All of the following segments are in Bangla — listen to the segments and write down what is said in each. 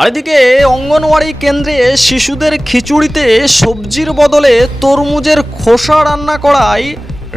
আর এদিকে অঙ্গনওয়াড়ি কেন্দ্রে শিশুদের খিচুড়িতে সবজির বদলে তরমুজের খোসা রান্না করায়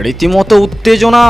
রীতিমতো উত্তেজনা।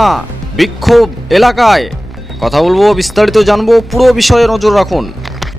বিক্ষোভ এলাকায়। কথা বলব, বিস্তারিত জানব, পুরো বিষয়ে নজর রাখুন।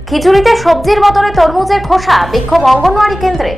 খিচুড়িতে সবজির বদলে তরমুজের খোসা, বিক্ষোভ অঙ্গনওয়াড়ি কেন্দ্রে।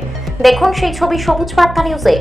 দেখুন সেই ছবি সবুজ বার্তা নিউজে।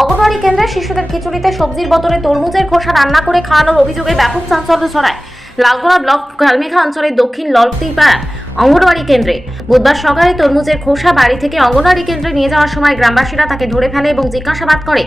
অঙ্গনওয়াড়ি কেন্দ্রে শিশুদের খিচুড়িতে সবজির বদলে তরমুজের খোসা রান্না করে খাওয়ানোর অভিযোগে ব্যাপক চাঞ্চল্য ছড়ায়। লালগোলা ব্লক কালমেঘা অঞ্চলের দক্ষিণ ললতিপাড়া অঙ্গনওয়াড়ি কেন্দ্রে। বুধবার সকালে তরমুজের খোসা বাড়ি থেকে অঙ্গনওয়াড়ি কেন্দ্রে নিয়ে যাওয়ার সময় গ্রামবাসীরা তাকে ধরে ফেলে এবং জিজ্ঞাসাবাদ করে।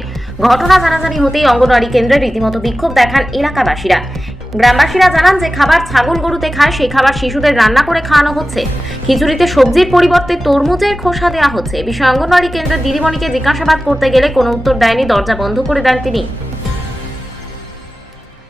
ঘটনা জানাজানি হতেই অঙ্গনওয়াড়ি কেন্দ্রে রীতিমতো বিক্ষোভ দেখান এলাকাবাসীরা। গ্রামবাসীরা জানান যে খাবার ছাগল গরুতে খায়, সেই খাবার শিশুদের রান্না করে খাওয়ানো হচ্ছে। খিচুড়িতে সবজির পরিবর্তে তরমুজের খোসা দেওয়া হচ্ছে। বিষয়ে অঙ্গনওয়াড়ি কেন্দ্রের দিদিমণিকে জিজ্ঞাসাবাদ করতে গেলে কোনো উত্তর দেয়নি, দরজা বন্ধ করে দেন তিনি।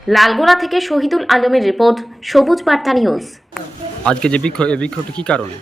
লালগোলা থেকে শহীদুল আলমের রিপোর্ট, সবুজ বার্তা নিউজ। আজকে যে বিক্ষোভ এই বিক্ষোভটা কী কারণে?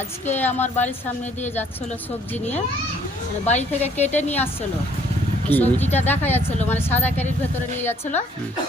আজকে আমার বাড়ির সামনে দিয়ে যাচ্ছিল সবজি নিয়ে মানে বাড়ি থেকে কেটে নিয়ে আসছিল। সবজিটা দেখা যাচ্ছিল মানে সাদা ক্যারির ভেতরে নিয়ে যাচ্ছিল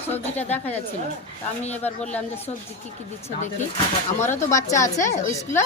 সবজিটা দেখা যাচ্ছিল। তা আমি এবার বললাম যে সবজি কি কি দিচ্ছে দেখি। আমারও তো বাচ্চা আছে ওই স্কুলে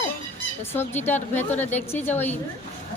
তো সবজিটার ভেতরে দেখছি যে ওই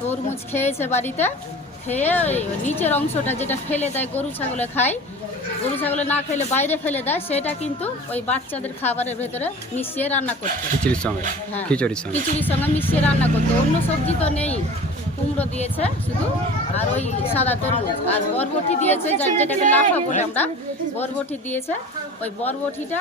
তরমুজ খেয়েছে বাড়িতে। খেয়ে ওই নিচের অংশটা যেটা ফেলে দেয় গরু ছাগলে খায় গরু ছাগলে না খেলে বাইরে ফেলে দেয় সেটা কিন্তু ওই বাচ্চাদের খাবারের ভেতরে মিশিয়ে রান্না করতে। খিচুড়ির সঙ্গে? হ্যাঁ খিচুড়ির সঙ্গে? খিচুড়ির সঙ্গে মিশিয়ে রান্না করতে। অন্য সবজি তো নেই। কুমড়ো দিয়েছে শুধু আর ওই সাদা তরমুজ। আর বরবটি দিয়েছে যেটাকে লাফা বলে আমরা। বরবটি দিয়েছে। ওই বরবটিটা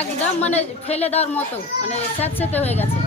একদম মানে ফেলে দেওয়ার মতো মানে স্যাঁতস্যাঁতে হয়ে গেছে।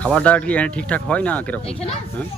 খাবার দাবার কি ঠিকঠাক হয় না কীরকম? এখানে? হ্যাঁ?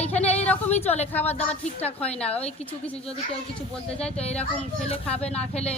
এইখানে এইরকমই চলে খাবার দাবার ঠিকঠাক হয় না। ওই কিছু কিছু যদি কেউ কিছু বলতে যায় তো এইরকম খেলে খাবে না খেলে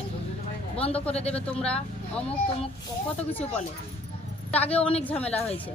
বন্ধ করে দেবে তোমরা। অমুক তমুক কত কিছু বলে। আগেও অনেক ঝামেলা হয়েছে।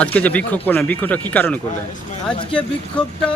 আজকে যে বিক্ষোভ করলেন বিক্ষোভটা কী কারণে করলেন? আজকে বিক্ষোভটা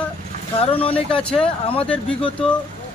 কারণ অনেক আছে। আমাদের বিগত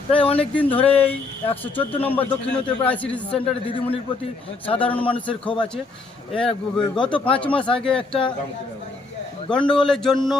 প্রায় অনেক দিন ধরে এই একশো চোদ্দ নম্বর দক্ষিণ উত্তরপাড়া আইসিডিসি সেন্টারে দিদিমণির প্রতি সাধারণ মানুষের ক্ষোভ আছে। গত পাঁচ মাস আগে একটা গণ্ডগোলের জন্য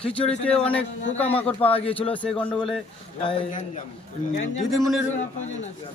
খিচুড়িতে অনেক পোকামাকড় পাওয়া গিয়েছিল, সেই গন্ডগোলে দিদিমণির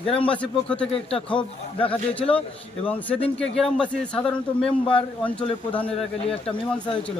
গ্রামবাসীর পক্ষ থেকে একটা ক্ষোভ দেখা দিয়েছিল এবং সেদিনকে গ্রামবাসী সাধারণত মেম্বার অঞ্চলের প্রধানের গেলে একটা মীমাংসা হয়েছিল।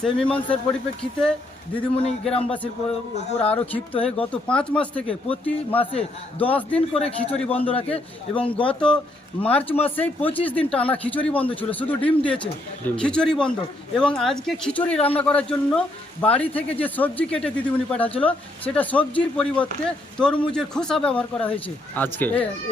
সেই মীমাংসার পরিপ্রেক্ষিতে দিদিমণি গ্রামবাসীর উপর- আরও ক্ষিপ্ত হয়ে গত পাঁচ মাস থেকে প্রতি মাসে দশ দিন করে খিচুড়ি বন্ধ রাখে এবং গত মার্চ মাসেই পঁচিশ দিন টানা খিচুড়ি বন্ধ ছিল শুধু ডিম দিয়েছে। খিচুড়ি বন্ধ। এবং আজকে খিচুড়ি রান্না করার জন্য বাড়ি থেকে যে সবজি কেটে দিদিমণি পাঠাচ্ছিল সেটা সবজির পরিবর্তে তরমুজের খোসা ব্যবহার করা হয়েছে। আজকে?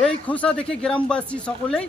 এই খোসা দেখে গ্রামবাসী সকলেই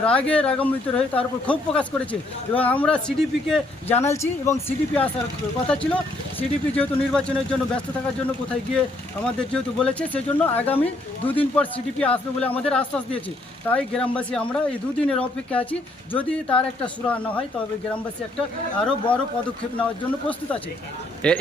রাগে রাগান্বিত হয়ে তার উপর ক্ষোভ প্রকাশ করেছে। এবং আমরা সিডিপিকে জানালছি এবং সিডিপি আসার কথা ছিল। সিডিপি যেহেতু নির্বাচনের জন্য ব্যস্ত থাকার জন্য কোথায় গিয়ে আমাদের যেহেতু বলেছে সেই জন্য আগামী দুদিন পর সিডিপি আসবে বলে আমাদের আশ্বাস দিয়েছে। তাই গ্রামবাসী আমরা এই দুদিনের অপেক্ষা আছি। যদি তার একটা সুরাহা না হয় তবে গ্রামবাসী একটা আরও বড় পদক্ষেপ নেওয়ার জন্য প্রস্তুত আছে।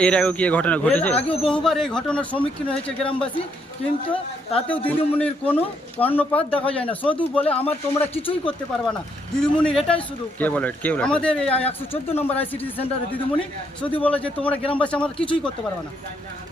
এর আগেও কি ঘটনা ঘটেছে? আগেও বহুবার এই ঘটনার সম্মুখীন হয়েছে গ্রামবাসী কিন্তু তাতেও দিদিমণির কোনো কর্ণপাত দেখা যায় না। শুধু বলে আমার তোমরা কিছুই করতে পারবে না। দিদিমণির এটাই শুধু কে বলে কে বলে? আমাদের এই একশো চোদ্দ নম্বর আইসিটি সেন্টারে দিদিমণি। শুধু বলে যে তোমরা গ্রামবাসী আমার কিছুই করতে পারবে না।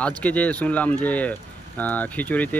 আজকে যে শুনলাম যে খিচুড়িতে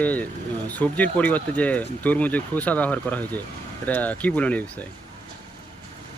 সবজির পরিবর্তে যে তরমুজের খোসা ব্যবহার করা হয়েছে এটা কি বলেন এই বিষয়ে?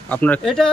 আপনার এটা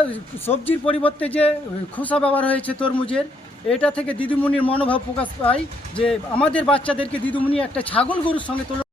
সবজির পরিবর্তে যে খোসা ব্যবহার হয়েছে তরমুজের এটা থেকে দিদিমণির মনোভাব প্রকাশ পায় যে আমাদের বাচ্চাদেরকে দিদিমণি একটা ছাগল গরুর সঙ্গে তুলনা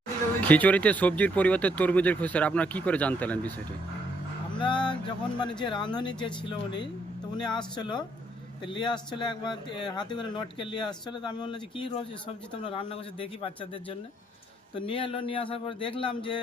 খিচুড়িতে সবজির পরিবর্তে তরমুজের খোসা আপনার কি করে জানতে পারলেন বিষয়টা? আমরা যখন মানে যে রাঁধুনি যে ছিল উনি তো উনি আসছিল তো নিয়ে আসছিল একবার হাতে করে নটকে নিয়ে আসছিল। তো আমি বললাম যে কী রোজ সবজি তোমরা রান্না করছ? দেখি বাচ্চাদের জন্য। তো নিয়ে এলো নিয়ে আসার পর দেখলাম যে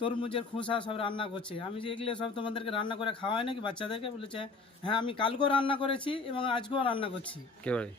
তরমুজের খোসা সব রান্না করছে। আমি যে এগুলো সব তোমাদেরকে রান্না করে খাওয়াই নাকি বাচ্চাদেরকে? বলেছে হ্যাঁ আমি কালকেও রান্না করেছি এবং আজকেও রান্না করছি।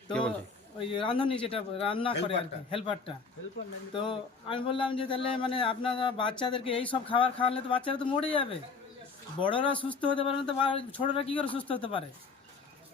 তো ওই যে রাঁধুনি যেটা রান্না করে আর কি হেল্পারটা তো আমি বললাম যে তাহলে মানে আপনারা বাচ্চাদেরকে এই সব খাবার খাওয়ালে তো বাচ্চারা তো মরে যাবে। বড়রা সুস্থ হতে পারে না তো ছোটরা কী করে সুস্থ হতে পারে?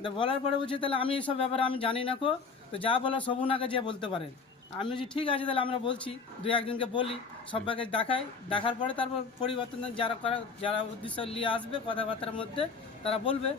বলার পরে বলছে, তাহলে আমি এইসব ব্যাপারে আমি জানি না কো। তো যা বলা সবুনাকে যে বলতে পারেন। আমি বলছি, ঠিক আছে, তাহলে আমরা বলছি। দুই একজনকে বলি, সবাইকে দেখাই। দেখার পরে তারপর পরিবর্তন যারা করা, যারা উদ্দেশ্য নিয়ে আসবে কথাবার্তার মধ্যে, তারা বলবে।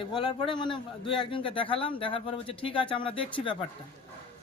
এই বলার পরে মানে দুই একজনকে দেখালাম। দেখার পরে বলছে, ঠিক আছে, আমরা দেখছি ব্যাপারটা।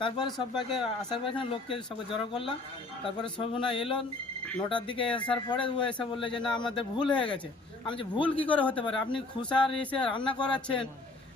তারপরে সবাইকে, আসার পরে এখানে লোককে সবাই জড়ো করলাম। তারপরে সবুনা এলো নটার দিকে আসার পরে ও এসে বললে যে, না, আমাদের ভুল হয়ে গেছে। আমি যে ভুল কি করে হতে পারে? আপনি খুশার এসে রান্না করাচ্ছেন।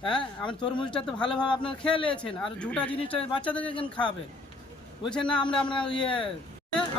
হ্যাঁ আপনি তরমুজটা তো ভালোভাবে আপনার খেয়ে নিয়েছেন আর ঝুটা জিনিসটা বাচ্চাদেরকে কেন খাওয়াবেন বলছেন না আমরা আমরা ইয়ে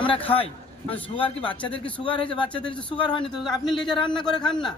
আমরা খাই। আমি সুগার কি বাচ্চাদের কি সুগার হয়েছে? বাচ্চাদের তো সুগার হয়নি তো আপনি নিজে রান্না করে খান না।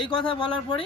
এই কথা বলার পরে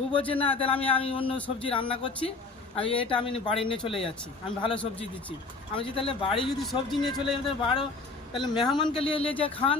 ও বলছে না তাহলে আমি আমি অন্য সবজি রান্না করছি আমি এটা আমি বাড়ি নিয়ে চলে যাচ্ছি আমি ভালো সবজি দিচ্ছি। আমি যদি তাহলে বাড়ি যদি সবজি নিয়ে চলে যাই তাহলে বারো তাহলে মেহমানকে নিয়ে নিয়ে যে খান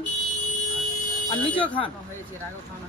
আর নিজেও খান।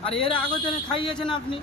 আর এর আগে তো খাইয়েছেন আপনি।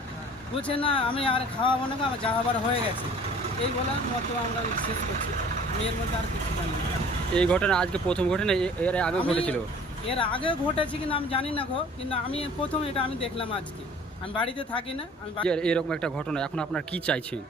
বলছেন না আমি আর খাওয়াবো না আমার যা হবার হয়ে গেছে। এই বলার মতো আমরা শেষ করছি। আমি এর মধ্যে আর কিছু জানি এই ঘটনা আজকে প্রথম ঘটনা এর আগে ঘটেছিল? এর আগে ঘটেছে কিনা আমি জানি না গো কিন্তু আমি প্রথম এটা আমি দেখলাম আজকে। আমি বাড়িতে থাকি না আমি এরকম একটা ঘটনা এখন আপনার কি চাইছেন?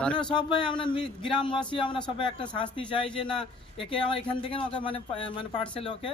আপনারা সবাই আমরা গ্রামবাসী আমরা সবাই একটা শাস্তি চাই যে না একে আমার এখান থেকে ওকে মানে মানে পার্সেল ওকে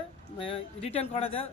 রিটার্ন করা যায়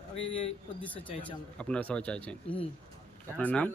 উদ্দেশ্য চাইছি আমরা। আপনারা সবাই চাইছেন? হুম। আপনার নাম?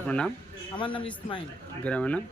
আপনার নাম? আমার নাম ইসমাইল। গ্রামের নাম?